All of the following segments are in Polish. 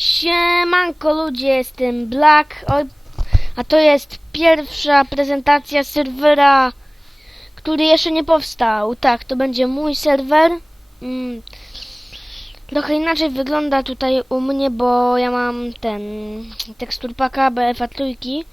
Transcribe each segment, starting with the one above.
Siemanko ludzie, jestem Black, a to jest pierwsza prezentacja serwera, który jeszcze nie powstał. Tak, to będzie mój serwer. Mm, trochę inaczej wygląda tutaj u mnie, bo ja mam ten teksturpaka BFA trójki.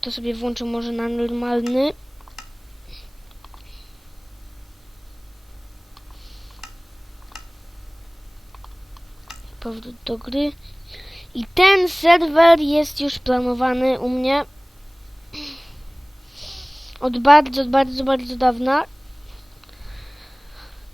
To sobie włączę może na normalny. Powrót do gry. I ten serwer jest już planowany u mnie od bardzo, bardzo, bardzo dawna.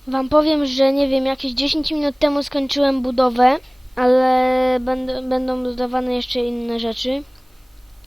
Wam powiem, że nie wiem, jakieś 10 minut temu skończyłem budowę, ale będą, będą dodawane jeszcze inne rzeczy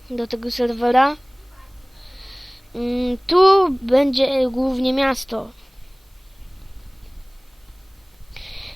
do tego serwera. Mm, Tu będzie głównie miasto.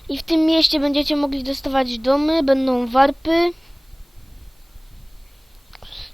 I w tym mieście będziecie mogli dostawać domy, będą warpy.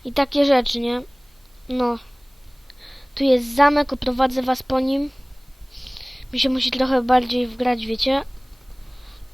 I takie rzeczy, nie? No. Tu jest zamek, oprowadzę was po nim. Mi się musi trochę bardziej wgrać, wiecie?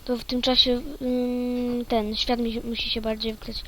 To w tym czasie ym, ten świat mi, musi się bardziej wgrać.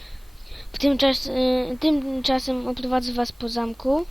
W tym czas, y, tymczasem oprowadzę was po zamku.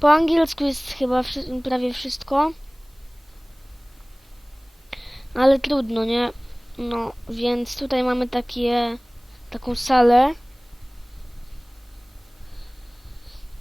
Po angielsku jest chyba prawie wszystko. Ale trudno, nie? No, więc tutaj mamy takie, taką salę.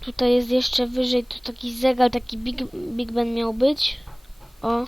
Tutaj jest jeszcze wyżej, tu taki zegar, taki Big, Big Ben miał być. O.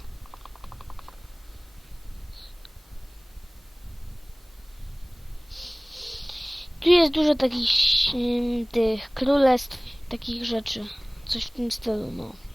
Tu jest dużo takich ym, tych królestw, takich rzeczy. Coś w tym stylu, no.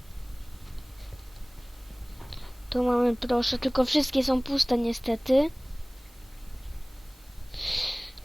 Tu mamy proszę, tylko wszystkie są puste niestety.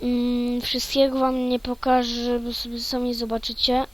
Mm, wszystkiego wam nie pokażę, bo sobie sami zobaczycie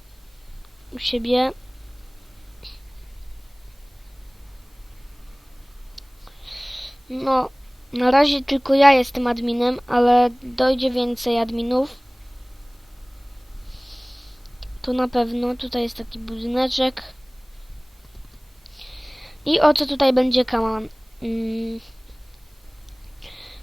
u siebie. No, na razie tylko ja jestem adminem, ale dojdzie więcej adminów. To na pewno. Tutaj jest taki budyneczek. I o co tutaj będzie kaman? Mm.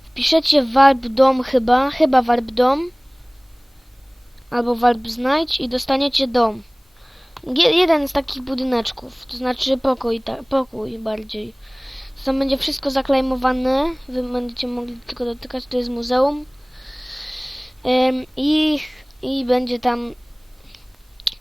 Wpiszecie warp dom chyba, chyba warp dom. Albo warp znajdź i dostaniecie dom. Je- jeden z takich budyneczków, to znaczy pokój, ta, pokój bardziej. Tam będzie wszystko zaklejmowane, wy będziecie mogli tylko dotykać, to jest muzeum. Ym, I, I będzie tam...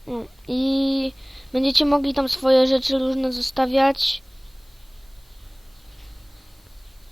no, I będziecie mogli tam swoje rzeczy różne zostawiać.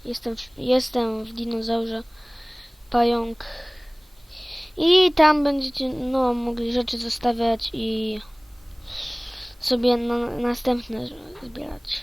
Jestem w, jestem w dinozaurze pająk. I tam będziecie no mogli rzeczy zostawiać i sobie na, następne zbierać.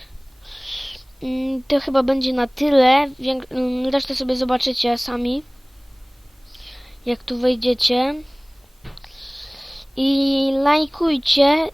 Mm, To chyba będzie na tyle. Mm, Resztę sobie zobaczycie sami. Jak tu wejdziecie. I lajkujcie.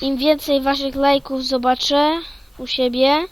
Im więcej waszych lajków zobaczę u siebie,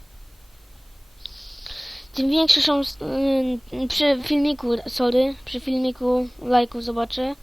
tym większe są ym, przy filmiku, sorry, przy filmiku lajków zobaczę.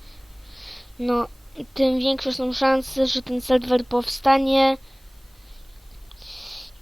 No, tym większe są szanse, że ten serwer powstanie.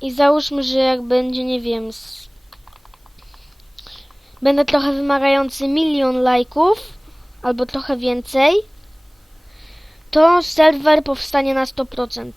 I załóżmy, że jak będzie, nie wiem, s- będę trochę wymagający milion lajków, albo trochę więcej, to serwer powstanie na 100%.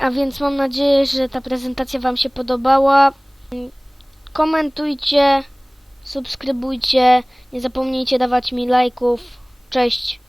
A więc mam nadzieję, że ta prezentacja Wam się podobała. Komentujcie, subskrybujcie, nie zapomnijcie dawać mi lajków. Cześć!